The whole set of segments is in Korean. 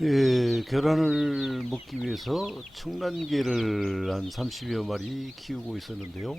예, 계란을 먹기 위해서 청란개를 한 30여 마리 키우고 있었는데요.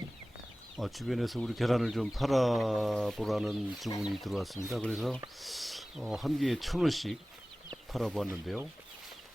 아, 주변에서 우리 계란을 좀 팔아보라는 주문이 들어왔습니다. 그래서 어, 한 개에 천 원씩 팔아보았는데요.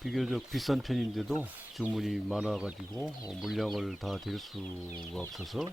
비교적 비싼 편인데도 주문이 많아가지고 어, 물량을 다댈 수가 없어서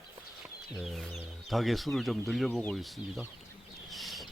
예, 닭의 수를 좀 늘려보고 있습니다.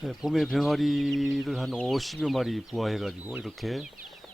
예, 봄에 병아리를 한 50여 마리 부화해가지고 이렇게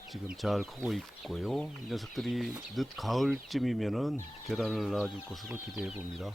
지금 잘 크고 있고요. 이 녀석들이 늦 가을쯤이면은 계란을 낳아줄 것으로 기대해 봅니다.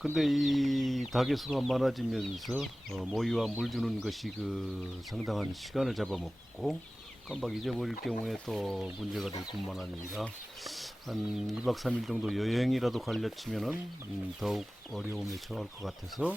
근데 이 닭의 수가 많아지면서 어, 모이와 물 주는 것이 그 상당한 시간을 잡아먹고 깜빡 잊어버릴 경우에 또 문제가 될 뿐만 아니라 한 2박 3일 정도 여행이라도 갈려치면은 음, 더욱 어려움에 처할 것 같아서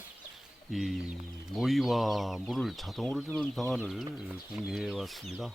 이 모이와 물을 자동으로 주는 방안을 궁리해 왔습니다.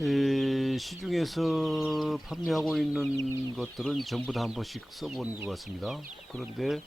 에, 시중에서 판매하고 있는 것들은 전부 다 한 번씩 써본 것 같습니다. 그런데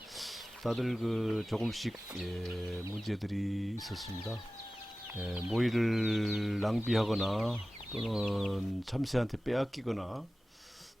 다들 그 조금씩 예, 문제들이 있었습니다. 예, 모이를 낭비하거나 또는 참새한테 빼앗기거나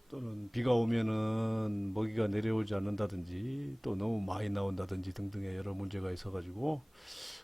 또는 비가 오면은 먹이가 내려오지 않는다든지 또 너무 많이 나온다든지 등등의 여러 문제가 있어가지고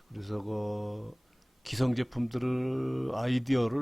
그래서 그 기성 제품들을 아이디어를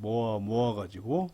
모아 모아 가지고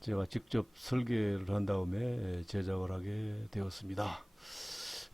제가 직접 설계를 한 다음에 제작을 하게 되었습니다.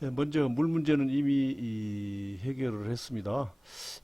예, 먼저 물 문제는 이미 이 해결을 했습니다.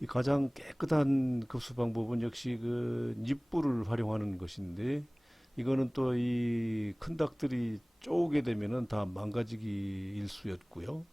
이 가장 깨끗한 급수 방법은 역시 그 잎불을 활용하는 것인데 이거는 또 이 큰 닭들이 쪼게 되면은 다 망가지기 일수였고요.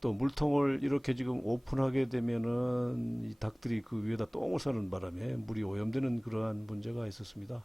또 물통을 이렇게 지금 오픈하게 되면은 이 닭들이 그 위에다 똥을 싸는 바람에 물이 오염되는 그러한 문제가 있었습니다.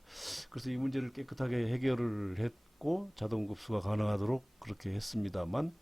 그래서 이 문제를 깨끗하게 해결을 했고 자동 급수가 가능하도록 그렇게 했습니다만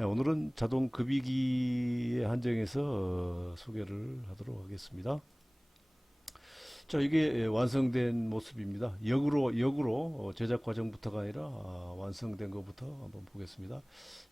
예, 오늘은 자동 급이기에 한정해서 어, 소개를 하도록 하겠습니다. 자, 이게 예, 완성된 모습입니다. 역으로, 역으로 어, 제작 과정부터가 아니라 아, 완성된 것부터 한번 보겠습니다.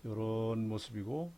이런 모습이고,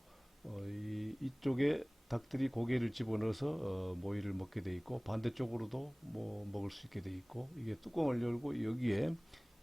어, 이, 이쪽에 닭들이 고개를 집어넣어서 어, 모이를 먹게 돼 있고, 반대쪽으로도 뭐 먹을 수 있게 돼 있고, 이게 뚜껑을 열고 여기에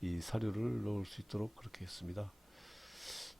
이 사료를 넣을 수 있도록 그렇게 했습니다.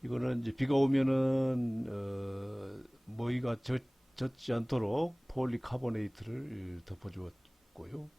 이거는 이제 비가 오면은 어, 모이가 젖, 젖지 않도록 폴리카보네이트를 덮어주었 고요.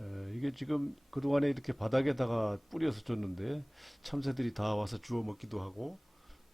에, 이게 지금 그동안에 이렇게 바닥에다가 뿌려서 줬는데 참새들이 다 와서 주워 먹기도 하고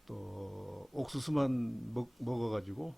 또 옥수수만 먹, 먹어가지고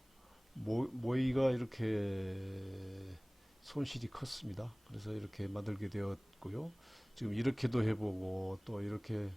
모, 모이가 이렇게 손실이 컸습니다. 그래서 이렇게 만들게 되었고요. 지금 이렇게도 해보고 또 이렇게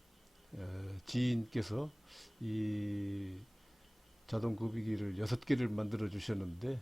에, 지인께서 이 자동 급이기를 여섯 개를 만들어 주셨는데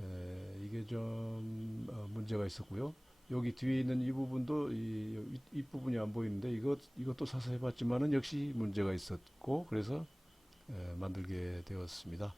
에, 이게 좀 어, 문제가 있었고요. 여기 뒤에 있는 이 부분도 이, 이, 이 부분이 안 보이는데 이것 이것도 사서 해봤지만은 역시 문제가 있었고 그래서 에, 만들게 되었습니다.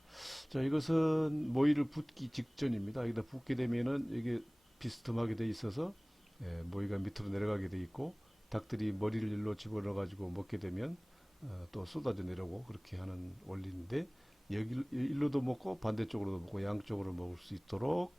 자 이것은 모이를 붓기 직전입니다. 여기다 붓게 되면은 이게 비스듬하게 돼 있어서 에, 모이가 밑으로 내려가게 돼 있고 닭들이 머리를 일로 집어넣어 가지고 먹게 되면 어, 또 쏟아져 내려고 그렇게 하는 원리인데 여기 일로도 먹고 반대쪽으로도 먹고 양쪽으로 먹을 수 있도록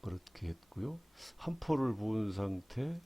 그렇게 했고요. 한 포를 부은 상태,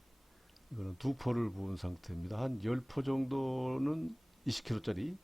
이거는 두 포를 부은 상태입니다. 한 10포 정도는 20kg짜리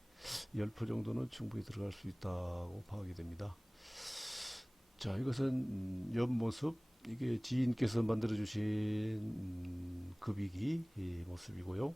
10포 정도는 충분히 들어갈 수 있다고 파악이 됩니다. 자, 이것은 음, 옆모습 이게 지인께서 만들어 주신 음, 급이기 이 모습이고요.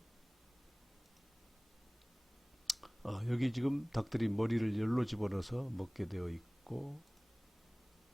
아, 여기 지금 닭들이 머리를 열로 집어넣어서 먹게 되어 있고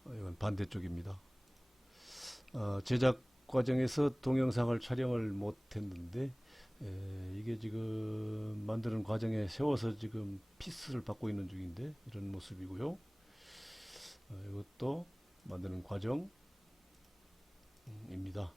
어, 이건 반대쪽입니다. 어, 제작 과정에서 동영상을 촬영을 못 했는데 에, 이게 지금 만드는 과정에 세워서 지금 피스를 받고 있는 중인데 이런 모습이고요. 어, 이것도 만드는 과정 입니다.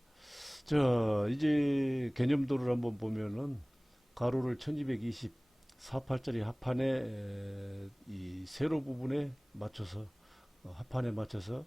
자, 이제 개념도를 한번 보면은 가로를 1220 48짜리 합판에 에, 이 세로 부분에 맞춰서 어, 합판에 맞춰서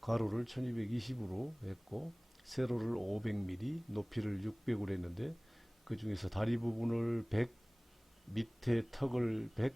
가로를 1220으로 했고 세로를 500mm, 높이를 600으로 했는데 그 중에서 다리 부분을 100, 밑에 턱을 100,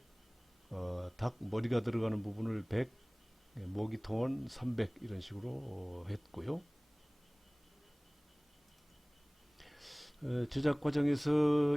어, 닭 머리가 들어가는 부분을 100, 예, 모기통은 300 이런 식으로 어, 했고요. 에, 제작 과정에서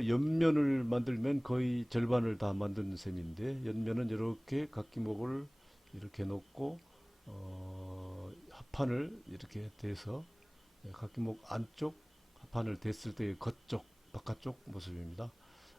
옆면을 만들면 거의 절반을 다 만드는 셈인데 옆면은 이렇게 각기목을 이렇게 놓고 어, 합판을 이렇게 대서 예, 각기목 안쪽 합판을 댔을 때의 겉쪽 바깥쪽 모습입니다.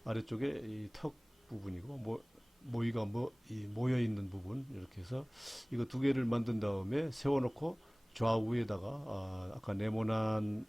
아래쪽에 이 턱 부분이고 모, 모이가 뭐, 이 모여 있는 부분 이렇게 해서 이거 두 개를 만든 다음에 세워놓고 좌우에다가 아, 아까 네모난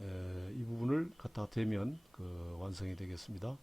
에, 이 부분을 갖다 대면 그 완성이 되겠습니다.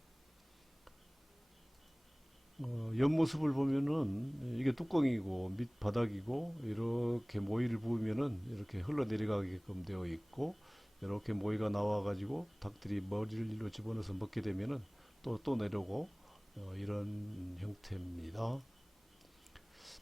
어, 옆모습을 보면은 이게 뚜껑이고 밑 바닥이고 이렇게 모이를 부으면은 이렇게 흘러내려가게끔 되어 있고 이렇게 모이가 나와 가지고 닭들이 머리를 일로 집어넣어서 먹게 되면은 또 또 내려오고 어, 이런 형태입니다.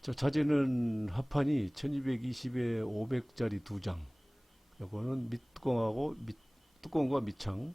저 자재는 합판이 1220에 500짜리 두 장. 요거는 밑뚜껑하고 밑 뚜껑과 밑창.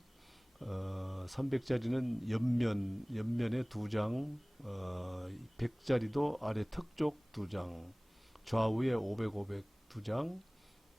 어, 300짜리는 옆면 옆면에 두 장. 어, 100짜리도 아래 턱 쪽 두 장. 좌우에 500, 500 두 장.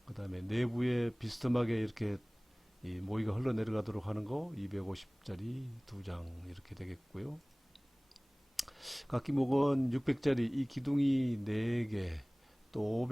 그 다음에 내부에 비스듬하게 이렇게 이 모이가 흘러내려가도록 하는 거 250짜리 두 장 이렇게 되겠고요. 각기목은 600짜리 이 기둥이 4개, 또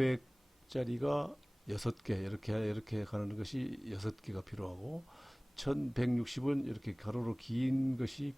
500짜리가 6개, 이렇게, 이렇게 가는 것이 6개가 필요하고, 1160은 이렇게 가로로 긴 것이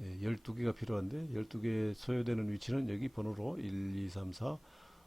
12개가 필요한데, 12개 소요되는 위치는 여기 번호로 1, 2, 3, 4,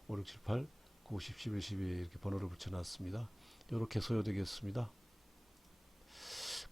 5, 6, 7, 8, 9, 10, 11, 12 이렇게 번호를 붙여놨습니다. 이렇게 소요되겠습니다.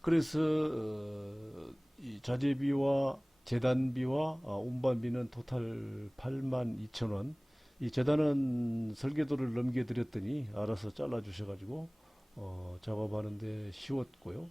그래서, 어, 이 자재비와 재단비와 어, 운반비는 토탈 8만 2천 원. 이 재단은 설계도를 넘겨드렸더니 알아서 잘라주셔가지고 어, 작업하는데 쉬웠고요.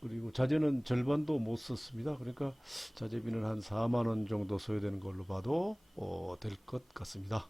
그리고 자재는 절반도 못 썼습니다. 그러니까 자재비는 한 4만 원 정도 소요되는 걸로 봐도 어, 될것 같습니다.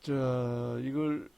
자, 이걸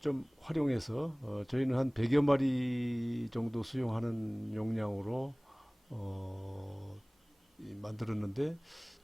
좀 활용해서 어, 저희는 한 100여 마리 정도 수용하는 용량으로 어, 이 만들었는데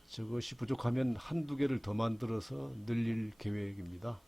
저것이 부족하면 한두 개를 더 만들어서 늘릴 계획입니다.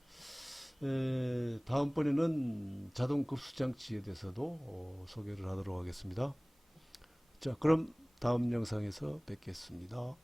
에, 다음번에는 자동 급수 장치에 대해서도 어, 소개를 하도록 하겠습니다. 자, 그럼 다음 영상에서 뵙겠습니다.